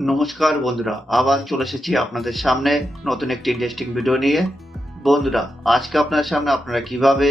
নমস্কার বন্ধুরা, আবার চলে এসেছি আপনাদের সামনে নতুন একটি ইন্টারেস্টিং ভিডিও নিয়ে। বন্ধুরা, আজকে আপনার সামনে আপনারা কীভাবে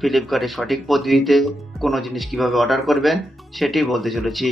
ফ্লিপকার্টে সঠিক পদ্ধতিতে কোনো জিনিস কীভাবে অর্ডার করবেন, সেটি বলতে চলেছি।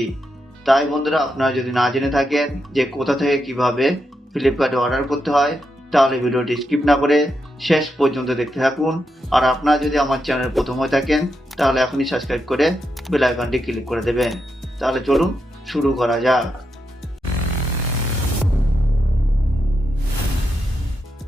তাই বন্ধুরা, আপনারা যদি না জেনে থাকেন যে কোথা থেকে কীভাবে ফ্লিপকার্টে অর্ডার করতে হয়, তাহলে ভিডিওটি স্কিপ না করে শেষ পর্যন্ত দেখতে থাকুন। আর আপনারা যদি আমার চ্যানেল প্রথম হয়ে থাকেন, তাহলে এখনই সাবস্ক্রাইব করে বেল আইকনটি ক্লিক করে দেবেন। তাহলে চলুন শুরু করা যাক।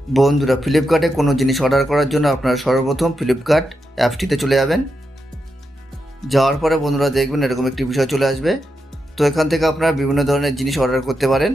বন্ধুরা ফ্লিপকার্টে কোনো জিনিস অর্ডার করার জন্য আপনারা সর্বপ্রথম ফ্লিপকার্ট অ্যাপসটিতে চলে যাবেন। যাওয়ার পরে বন্ধুরা দেখবেন এরকম একটি বিষয় চলে আসবে। তো এখান থেকে আপনারা বিভিন্ন ধরনের জিনিস অর্ডার করতে পারেন।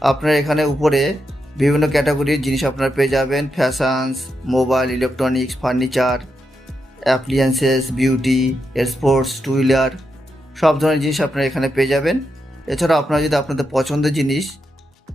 আপনারা এখানে উপরে বিভিন্ন ক্যাটাগরির জিনিস আপনারা পেয়ে যাবেন। Fashions mobile electronics furniture appliances beauty sports two wheeler সব ধরনের জিনিস আপনারা এখানে পেয়ে যাবেন। এছাড়া আপনারা যদি আপনাদের পছন্দের জিনিস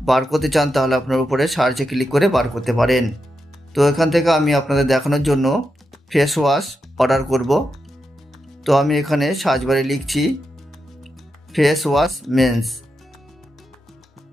বার করতে চান তাহলে আপনার উপরে সার্চে ক্লিক করে বার করতে পারেন। তো এখান থেকে আমি আপনাদের দেখানোর জন্য ফেস ওয়াশ অর্ডার করব। তো আমি এখানে সার্চ বারে লিখছি ফেস ওয়াশ মেন্স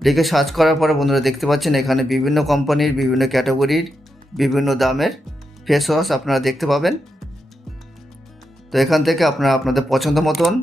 লিখে সার্চ করার পরে বন্ধুরা দেখতে পাচ্ছেন এখানে বিভিন্ন কোম্পানির, বিভিন্ন ক্যাটাগরির বিভিন্ন দামের ফেস ওয়াশ আপনারা দেখতে পাবেন। তো এখান থেকে আপনারা আপনাদের পছন্দ মতন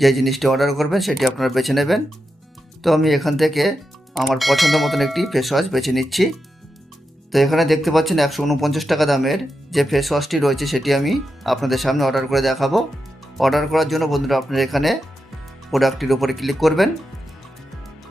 যে জিনিসটি অর্ডার করবেন সেটি আপনারা বেছে নেবেন। তো আমি এখান থেকে আমার পছন্দ মতন একটি ফেস ওয়াশ বেছে নিচ্ছি। তো এখানে দেখতে পাচ্ছেন একশো উনপঞ্চাশ টাকা দামের যে ফেস ওয়াশটি রয়েছে সেটি আমি আপনাদের সামনে অর্ডার করে দেখাবো। অর্ডার করার জন্য বন্ধুরা আপনারা এখানে প্রোডাক্টটির উপরে ক্লিক করবেন।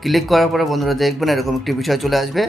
ক্লিক করার পরে বন্ধুরা দেখবেন এরকম একটি বিষয় চলে আসবে।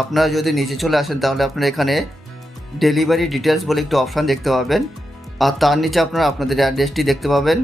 আপনারা যদি নিচে চলে আসেন তাহলে আপনারা এখানে ডেলিভারি ডিটেলস বলে একটু অপশান দেখতে পাবেন। আর তার নিচে আপনারা আপনাদের অ্যাড্রেসটি দেখতে পাবেন।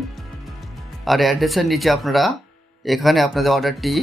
আর অ্যাড্রেসের নিচে আপনারা এখানে আপনাদের অর্ডারটি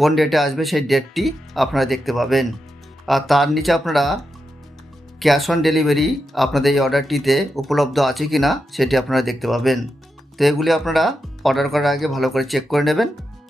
কোন ডেটে আসবে সেই ডেটটি আপনারা দেখতে পাবেন। আর তার নিচে আপনারা ক্যাশ অন ডেলিভারি আপনাদের এই অর্ডারটিতে উপলব্ধ আছে কি না সেটি আপনারা দেখতে পাবেন। তো এগুলি আপনারা অর্ডার করার আগে ভালো করে চেক করে নেবেন।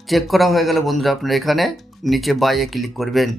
চেক করা হয়ে গেলে বন্ধুরা আপনারা এখানে নিচে বাইয়ে ক্লিক করবেন।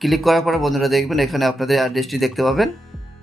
ক্লিক করার পরে বন্ধুরা দেখবেন এখানে আপনাদের অ্যাড্রেসটি দেখতে পাবেন।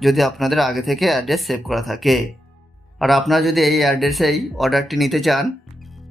যদি আপনাদের আগে থেকে অ্যাড্রেস সেভ করা থাকে। আর আপনারা যদি এই অ্যাড্রেসেই অর্ডারটি নিতে চান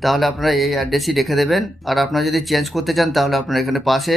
তাহলে আপনারা এই অ্যাড্রেসই রেখে দেবেন। আর আপনারা যদি চেঞ্জ করতে চান, তাহলে আপনারা এখানে পাশে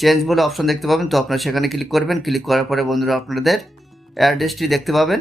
চেঞ্জ বলে অপশন দেখতে পাবেন। তো আপনারা সেখানে ক্লিক করবেন। ক্লিক করার পরে বন্ধুরা আপনাদের অ্যাড্রেসটি দেখতে পাবেন।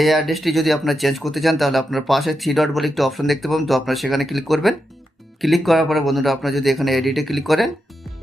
এই অ্যাড্রেসটি যদি আপনারা চেঞ্জ করতে চান, তাহলে আপনার পাশে থ্রি ডট বলে একটি অপশন দেখতে পাবেন। তো আপনারা সেখানে ক্লিক করবেন। ক্লিক করার পরে বন্ধুরা আপনারা যদি এখানে এডিটে ক্লিক করেন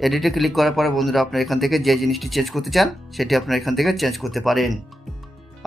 এডিটে ক্লিক করার পরে বন্ধুরা আপনারা এখান থেকে যে জিনিসটি চেঞ্জ করতে চান, সেটি আপনারা এখান থেকে চেঞ্জ করতে পারেন।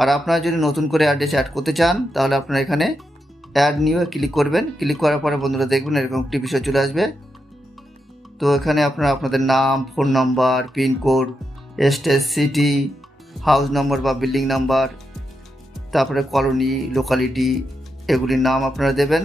আর আপনারা যদি নতুন করে অ্যাড্রেস অ্যাড করতে চান, তাহলে আপনারা এখানে অ্যাড নিউ ক্লিক করবেন। ক্লিক করার পরে বন্ধুরা দেখবেন এরকম একটি বিষয় চলে আসবে। তো এখানে আপনারা আপনাদের নাম phone number pincode state city house number বা বিল্ডিং নাম্বার তারপরে কলোনি লোকালিটি এগুলির নাম আপনারা দেবেন।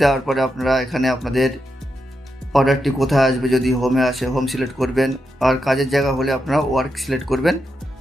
দেওয়ার পরে আপনারা এখানে আপনাদের অর্ডারটি কোথায় আসবে, যদি হোমে আসে হোম সিলেক্ট করবেন। আর কাজের জায়গা হলে আপনারা ওয়ার্ক সিলেক্ট করবেন।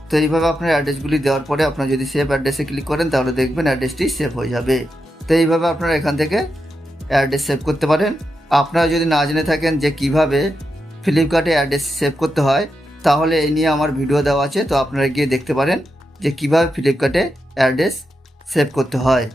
তো এইভাবে আপনার অ্যাড্রেসগুলি দেওয়ার পরে আপনারা যদি সেভ অ্যাড্রেসে ক্লিক করেন, তাহলে দেখবেন অ্যাড্রেসটি সেভ হয়ে যাবে। তো এইভাবে আপনারা এখান থেকে অ্যাড্রেস সেভ করতে পারেন। আপনারা যদি না জেনে থাকেন যে কীভাবে ফ্লিপকার্টে অ্যাড্রেস সেভ করতে হয়, তাহলে এই নিয়ে আমার ভিডিও দেওয়া আছে, তো আপনারা গিয়ে দেখতে পারেন যে কীভাবে ফ্লিপকার্টে অ্যাড্রেস সেভ করতে হয়।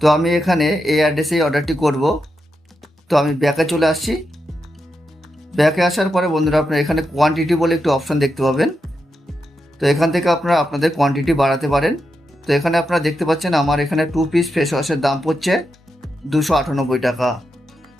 তো আমি এখানে এই অ্যাড্রেসেই অর্ডারটি করব। তো আমি ব্যাকে চলে আসছি। ব্যাকে আসার পরে বন্ধুরা, আপনারা এখানে কোয়ান্টিটি বলে একটু অপশান দেখতে পাবেন। তো এখান থেকে আপনারা আপনাদের কোয়ান্টিটি বাড়াতে পারেন। তো এখানে আপনারা দেখতে পাচ্ছেন আমার এখানে টু পিস ফেস ওয়াশের দাম পড়ছে দুশো আটানব্বই টাকা।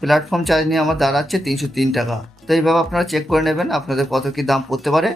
প্ল্যাটফর্ম চার্জ নিয়ে আমার দাঁড়াচ্ছে তিনশো তিন টাকা। তো এইভাবে আপনারা চেক করে নেবেন, আপনাদের কত কী দাম পড়তে পারে।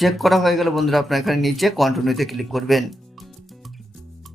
চেক করা হয়ে গেলে বন্ধুরা আপনারা এখানে নিচে কন্টিনিউতে ক্লিক করবেন।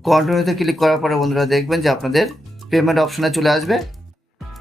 কন্টিনিউতে ক্লিক করার পরে বন্ধুরা দেখবেন যে আপনাদের পেমেন্ট অপশানে চলে আসবে।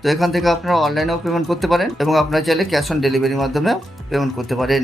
তো এখান থেকে আপনারা অনলাইনেও পেমেন্ট করতে পারেন এবং আপনারা চাইলে ক্যাশ অন ডেলিভারির মাধ্যমেও পেমেন্ট করতে পারেন।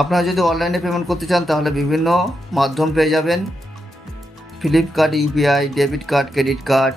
আপনারা যদি অনলাইনে পেমেন্ট করতে চান তাহলে বিভিন্ন মাধ্যম পেয়ে যাবেন। Flipkart UPI debit card credit card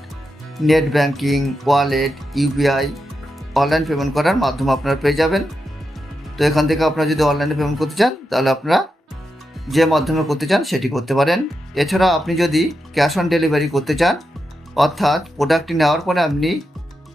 net banking wallet UPI online payment করার মাধ্যম আপনারা পেয়ে যাবেন। তো এখান থেকে আপনারা যদি অনলাইনে পেমেন্ট করতে চান, তাহলে আপনারা যে মাধ্যমে করতে চান, সেটি করতে পারেন। এছাড়া আপনি যদি ক্যাশ অন ডেলিভারি করতে চান, অর্থাৎ প্রোডাক্টটি নেওয়ার পরে আপনি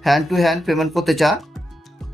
হ্যান্ড টু হ্যান্ড পেমেন্ট করতে চান,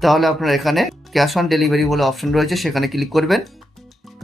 তাহলে আপনার এখানে ক্যাশ অন ডেলিভারি বলে অপশন রয়েছে, সেখানে ক্লিক করবেন।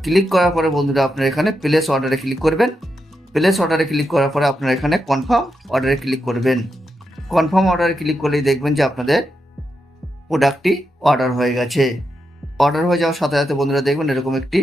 ক্লিক করার পরে বন্ধুরা, আপনার এখানে প্লেস অর্ডারে ক্লিক করবেন। প্লেস অর্ডারে ক্লিক করার পরে আপনারা এখানে কনফার্ম অর্ডারে ক্লিক করবেন। কনফার্ম অর্ডারে ক্লিক করলেই দেখবেন যে আপনাদের প্রোডাক্টটি অর্ডার হয়ে গেছে। অর্ডার হয়ে যাওয়ার সাথে সাথে বন্ধুরা দেখবেন এরকম একটি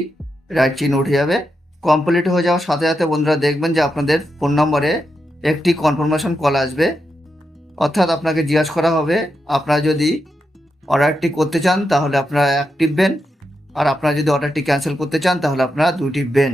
রাইট চিহ্ন উঠে যাবে। কমপ্লিট হয়ে যাওয়ার সাথে সাথে বন্ধুরা দেখবেন যে আপনাদের ফোন নম্বরে একটি কনফার্মেশন কল আসবে। অর্থাৎ আপনাকে জিজ্ঞাসা করা হবে, আপনারা যদি অর্ডারটি করতে চান তাহলে আপনারা এক টিপবেন আর আপনারা যদি অর্ডারটি ক্যান্সেল করতে চান তাহলে আপনারা দুই টিপবেন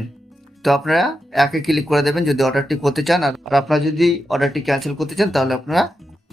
তো আপনারা একে ক্লিক করে দেবেন যদি অর্ডারটি করতে চান। আর আপনারা যদি অর্ডারটি ক্যান্সেল করতে চান, তাহলে আপনারা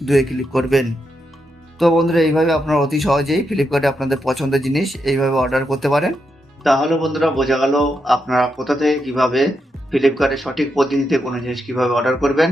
দুয়ে ক্লিক করবেন। তো বন্ধুরা, এইভাবে আপনারা অতি সহজেই ফ্লিপকার্টে আপনাদের পছন্দের জিনিস এইভাবে অর্ডার করতে পারেন। তাহলে বন্ধুরা, বোঝা গেল আপনারা কোথা থেকে, কীভাবে ফ্লিপকার্টে সঠিক পদ্ধতিতে কোনো জিনিস কীভাবে অর্ডার করবেন।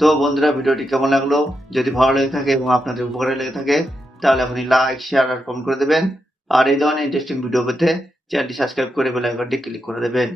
তো বন্ধুরা, ভিডিওটি কেমন লাগল? যদি ভালো লেগে থাকে এবং আপনাদের উপকারে লেগে থাকে, তাহলে আপনি লাইক শেয়ার আর কমেন্ট করে দেবেন। আর এই ধরনের ইন্টারেস্টিং ভিডিও পেতে চ্যানেলটি সাবস্ক্রাইব করে বেল আইকনটি ক্লিক করে দেবেন।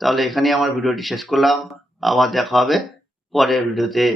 তাহলে এখানেই আমার ভিডিওটি শেষ করলাম। আবার দেখা হবে পরের ভিডিওতে।